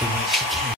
the way she can.